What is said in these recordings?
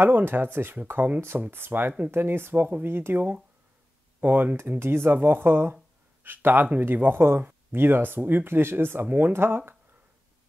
Hallo und herzlich willkommen zum zweiten Dennis Woche Video. Und in dieser Woche starten wir die Woche, wie das so üblich ist, am Montag.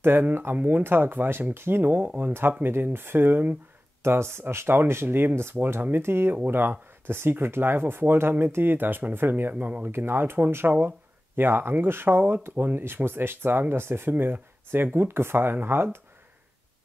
Denn am Montag war ich im Kino und habe mir den Film Das erstaunliche Leben des Walter Mitty oder The Secret Life of Walter Mitty, da ich meine Filme ja immer im Originalton schaue, ja, angeschaut. Und ich muss echt sagen, dass der Film mir sehr gut gefallen hat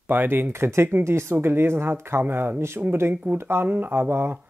bei den Kritiken, die ich so gelesen habe, kam er nicht unbedingt gut an, aber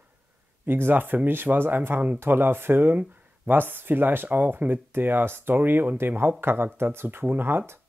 wie gesagt, für mich war es einfach ein toller Film, was vielleicht auch mit der Story und dem Hauptcharakter zu tun hat.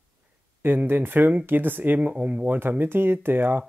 In den Film geht es eben um Walter Mitty, der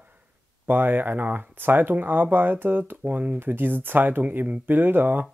bei einer Zeitung arbeitet und für diese Zeitung eben Bilder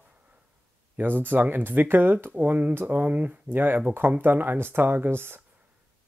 ja sozusagen entwickelt und ähm, ja, er bekommt dann eines Tages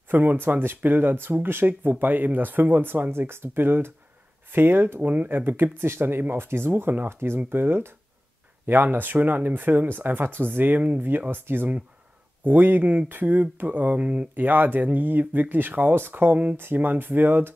25 Bilder zugeschickt, wobei eben das 25. Bild fehlt und er begibt sich dann eben auf die Suche nach diesem Bild. Ja, und das Schöne an dem Film ist einfach zu sehen, wie aus diesem ruhigen Typ, ähm, ja, der nie wirklich rauskommt, jemand wird,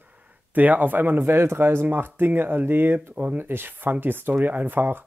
der auf einmal eine Weltreise macht, Dinge erlebt und ich fand die Story einfach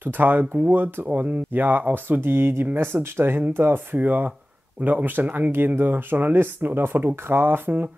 total gut und ja, auch so die, die Message dahinter für unter Umständen angehende Journalisten oder Fotografen,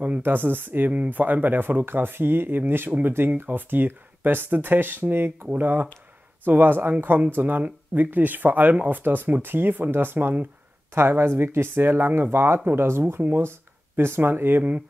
dass es eben vor allem bei der Fotografie eben nicht unbedingt auf die beste Technik oder sowas ankommt, sondern wirklich vor allem auf das Motiv und dass man teilweise wirklich sehr lange warten oder suchen muss, bis man eben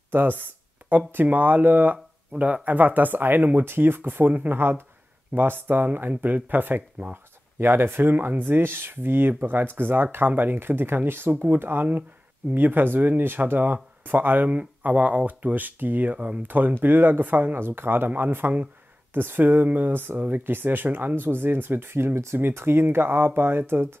das optimale oder einfach das eine Motiv gefunden hat, was dann ein Bild perfekt macht. Ja, der Film an sich, wie bereits gesagt, kam bei den Kritikern nicht so gut an. Mir persönlich hat er vor allem aber auch durch die ähm, tollen Bilder gefallen, also gerade am Anfang des Filmes äh, wirklich sehr schön anzusehen. Es wird viel mit Symmetrien gearbeitet.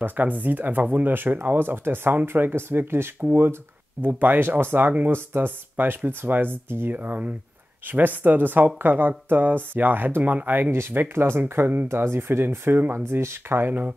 Das Ganze sieht einfach wunderschön aus. Auch der Soundtrack ist wirklich gut. Wobei ich auch sagen muss, dass beispielsweise die ähm, Schwester des Hauptcharakters, ja, hätte man eigentlich weglassen können, da sie für den Film an sich keine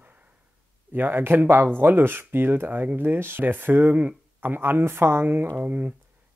ja, erkennbare Rolle spielt eigentlich. Der Film am Anfang, ähm,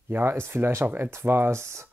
ja, ist vielleicht auch etwas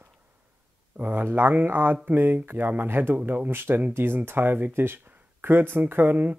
äh, langatmig. Ja, man hätte unter Umständen diesen Teil wirklich kürzen können.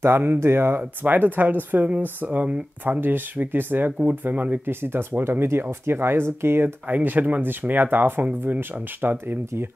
Dann der zweite Teil des Films ähm, fand ich wirklich sehr gut, wenn man wirklich sieht, dass Walter Mitty auf die Reise geht. Eigentlich hätte man sich mehr davon gewünscht, anstatt eben die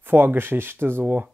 Vorgeschichte so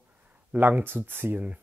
lang zu ziehen.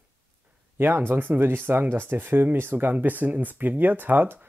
Ja, ansonsten würde ich sagen, dass der Film mich sogar ein bisschen inspiriert hat,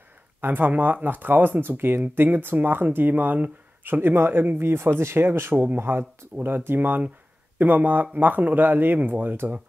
einfach mal nach draußen zu gehen, Dinge zu machen, die man schon immer irgendwie vor sich hergeschoben hat oder die man immer mal machen oder erleben wollte.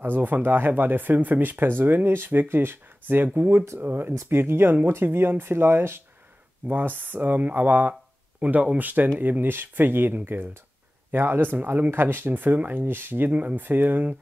Also von daher war der Film für mich persönlich wirklich sehr gut, äh, inspirierend, motivierend vielleicht, was ähm, aber unter Umständen eben nicht für jeden gilt. Ja, alles in allem kann ich den Film eigentlich jedem empfehlen,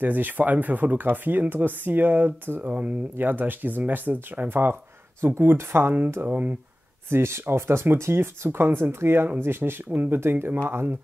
der sich vor allem für Fotografie interessiert. Ähm, ja, da ich diese Message einfach so gut fand, ähm, sich auf das Motiv zu konzentrieren und sich nicht unbedingt immer an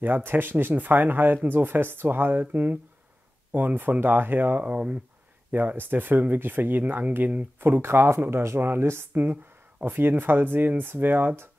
ja, technischen Feinheiten so festzuhalten. Und von daher ähm, ja, ist der Film wirklich für jeden angehenden Fotografen oder Journalisten auf jeden Fall sehenswert.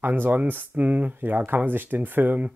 Ansonsten ja, kann man sich den Film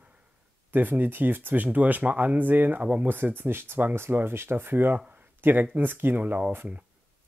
definitiv zwischendurch mal ansehen, aber muss jetzt nicht zwangsläufig dafür direkt ins Kino laufen.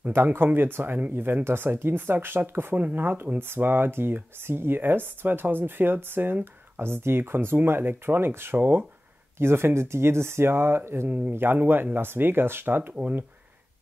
Und dann kommen wir zu einem Event, das seit Dienstag stattgefunden hat, und zwar die CES 2014, also die Consumer Electronics Show. Diese findet jedes Jahr im Januar in Las Vegas statt und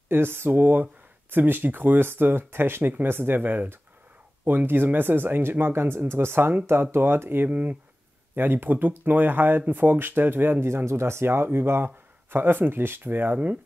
ist so ziemlich die größte Technikmesse der Welt. Und diese Messe ist eigentlich immer ganz interessant, da dort eben ja die Produktneuheiten vorgestellt werden, die dann so das Jahr über veröffentlicht werden.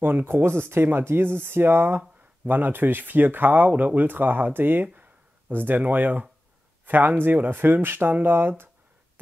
Und großes Thema dieses Jahr war natürlich 4K oder Ultra HD, also der neue Fernseh- oder Filmstandard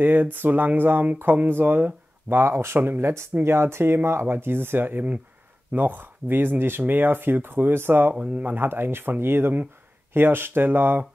der jetzt so langsam kommen soll. War auch schon im letzten Jahr Thema, aber dieses Jahr eben noch wesentlich mehr, viel größer und man hat eigentlich von jedem Hersteller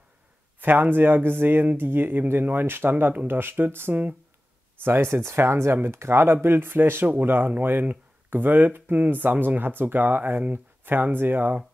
Fernseher gesehen, die eben den neuen Standard unterstützen. Sei es jetzt Fernseher mit gerader Bildfläche oder neuen gewölbten. Samsung hat sogar einen Fernseher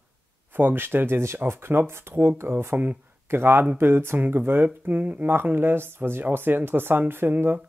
vorgestellt, der sich auf Knopfdruck äh, vom geraden Bild zum gewölbten machen lässt, was ich auch sehr interessant finde.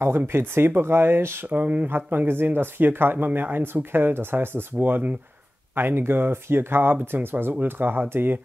Auch im PC-Bereich ähm, hat man gesehen, dass 4K immer mehr Einzug hält. Das heißt, es wurden einige 4K bzw. Ultra HD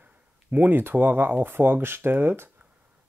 Monitore auch vorgestellt,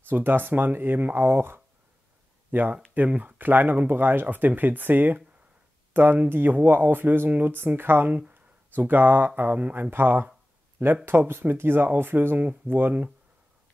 so dass man eben auch ja, im kleineren Bereich auf dem PC dann die hohe Auflösung nutzen kann. Sogar ähm, ein paar Laptops mit dieser Auflösung wurden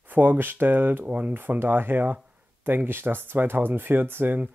vorgestellt und von daher denke ich, dass 2014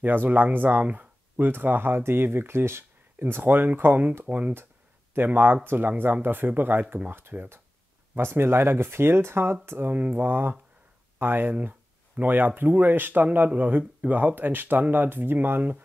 ja so langsam Ultra HD wirklich ins Rollen kommt und der Markt so langsam dafür bereit gemacht wird. Was mir leider gefehlt hat, ähm, war ein neuer Blu-ray-Standard oder überhaupt ein Standard, wie man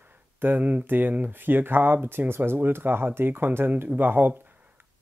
denn den 4K bzw. Ultra HD-Content überhaupt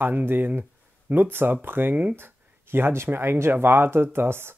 an den Nutzer bringt. Hier hatte ich mir eigentlich erwartet, dass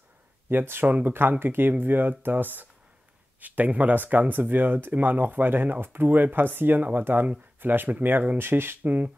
jetzt schon bekannt gegeben wird, dass ich denke mal, das Ganze wird immer noch weiterhin auf Blu-ray passieren, aber dann vielleicht mit mehreren Schichten,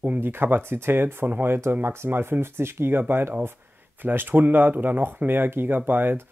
um die Kapazität von heute maximal 50 GB auf vielleicht 100 oder noch mehr Gigabyte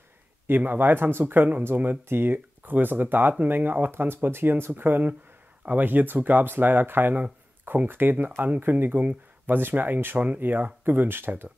eben erweitern zu können und somit die größere Datenmenge auch transportieren zu können. Aber hierzu gab es leider keine konkreten Ankündigungen, was ich mir eigentlich schon eher gewünscht hätte.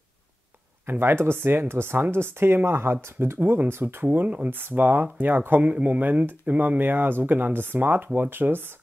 Ein weiteres sehr interessantes Thema hat mit Uhren zu tun. Und zwar ja, kommen im Moment immer mehr sogenannte Smartwatches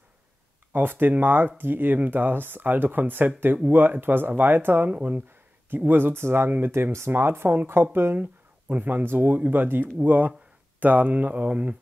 auf den Markt, die eben das alte Konzept der Uhr etwas erweitern und die Uhr sozusagen mit dem Smartphone koppeln und man so über die Uhr dann ähm,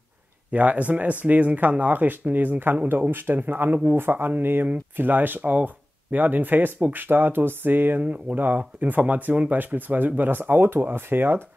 ja, SMS lesen kann, Nachrichten lesen kann, unter Umständen Anrufe annehmen, vielleicht auch ja, den Facebook-Status sehen oder Informationen beispielsweise über das Auto erfährt.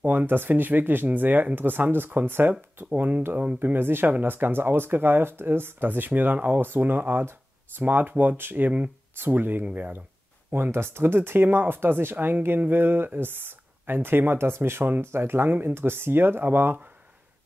Und das finde ich wirklich ein sehr interessantes Konzept und ähm, bin mir sicher, wenn das Ganze ausgereift ist, dass ich mir dann auch so eine Art Smartwatch eben zulegen werde. Und das dritte Thema, auf das ich eingehen will, ist ein Thema, das mich schon seit langem interessiert, aber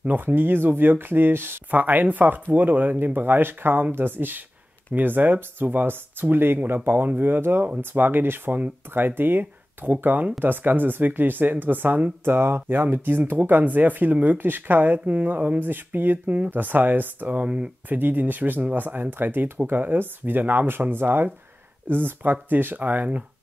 noch nie so wirklich vereinfacht wurde oder in den Bereich kam, dass ich mir selbst sowas zulegen oder bauen würde. Und zwar rede ich von 3D. Druckern. Das Ganze ist wirklich sehr interessant, da ja mit diesen Druckern sehr viele Möglichkeiten ähm, sich bieten. Das heißt, ähm, für die, die nicht wissen, was ein 3D-Drucker ist, wie der Name schon sagt, ist es praktisch ein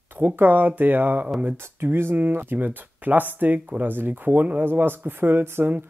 Drucker, der äh, mit Düsen, die mit Plastik oder Silikon oder sowas gefüllt sind,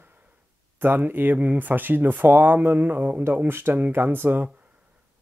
dann eben verschiedene Formen, äh, unter Umständen ganze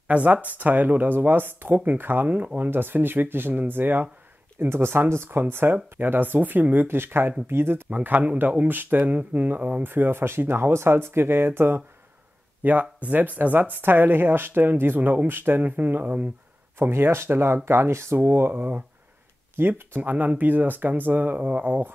Ersatzteile oder sowas drucken kann. Und das finde ich wirklich ein sehr interessantes Konzept, ja, das so viele Möglichkeiten bietet. Man kann unter Umständen ähm, für verschiedene Haushaltsgeräte ja selbst Ersatzteile herstellen, die es unter Umständen ähm, vom Hersteller gar nicht so äh, gibt. Zum anderen bietet das Ganze äh, auch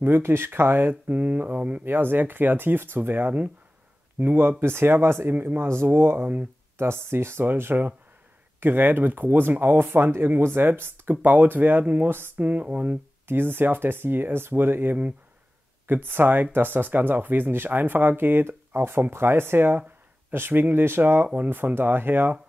Möglichkeiten, ähm, ja, sehr kreativ zu werden. Nur bisher war es eben immer so, ähm, dass sich solche Geräte mit großem Aufwand irgendwo selbst gebaut werden mussten. Und dieses Jahr auf der CES wurde eben gezeigt, dass das Ganze auch wesentlich einfacher geht, auch vom Preis her erschwinglicher. Und von daher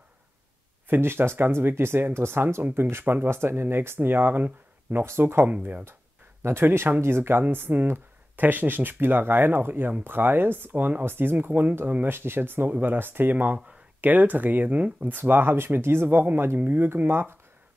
finde ich das Ganze wirklich sehr interessant und bin gespannt, was da in den nächsten Jahren noch so kommen wird. Natürlich haben diese ganzen technischen Spielereien auch ihren Preis und aus diesem Grund äh, möchte ich jetzt noch über das Thema Geld reden. Und zwar habe ich mir diese Woche mal die Mühe gemacht,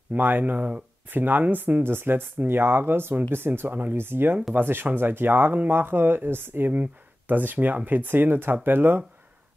meine Finanzen des letzten Jahres so ein bisschen zu analysieren. Was ich schon seit Jahren mache, ist eben, dass ich mir am PC eine Tabelle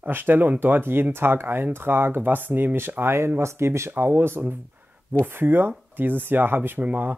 erstelle und dort jeden Tag eintrage, was nehme ich ein, was gebe ich aus und wofür. Dieses Jahr habe ich mir mal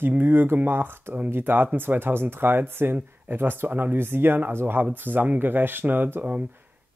die Mühe gemacht, ähm, die Daten 2013 etwas zu analysieren, also habe zusammengerechnet, ähm,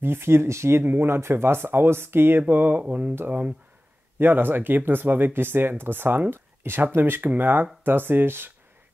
wie viel ich jeden Monat für was ausgebe. Und ähm, ja, das Ergebnis war wirklich sehr interessant. Ich habe nämlich gemerkt, dass ich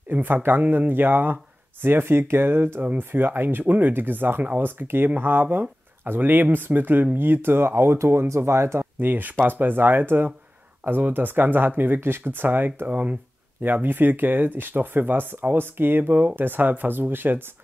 im vergangenen Jahr sehr viel Geld ähm, für eigentlich unnötige Sachen ausgegeben habe. Also Lebensmittel, Miete, Auto und so weiter. Nee, Spaß beiseite. Also das Ganze hat mir wirklich gezeigt, ähm, ja, wie viel Geld ich doch für was ausgebe. Deshalb versuche ich jetzt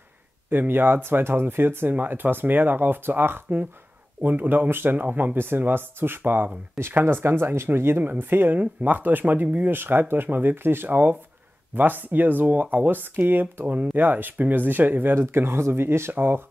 im Jahr 2014 mal etwas mehr darauf zu achten und unter Umständen auch mal ein bisschen was zu sparen. Ich kann das Ganze eigentlich nur jedem empfehlen. Macht euch mal die Mühe, schreibt euch mal wirklich auf, was ihr so ausgebt. Und ja, ich bin mir sicher, ihr werdet genauso wie ich auch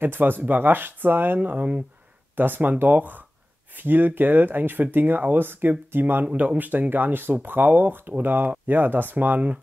etwas überrascht sein, ähm, dass man doch viel Geld eigentlich für Dinge ausgibt, die man unter Umständen gar nicht so braucht oder ja, dass man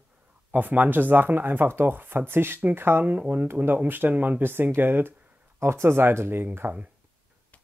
auf manche Sachen einfach doch verzichten kann und unter Umständen mal ein bisschen Geld auch zur Seite legen kann.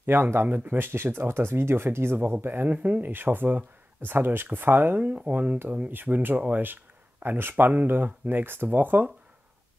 Ja, und damit möchte ich jetzt auch das Video für diese Woche beenden. Ich hoffe, es hat euch gefallen und ähm, ich wünsche euch eine spannende nächste Woche.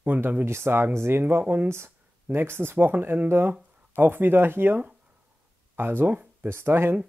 Und dann würde ich sagen, sehen wir uns nächstes Wochenende auch wieder hier. Also, bis dahin.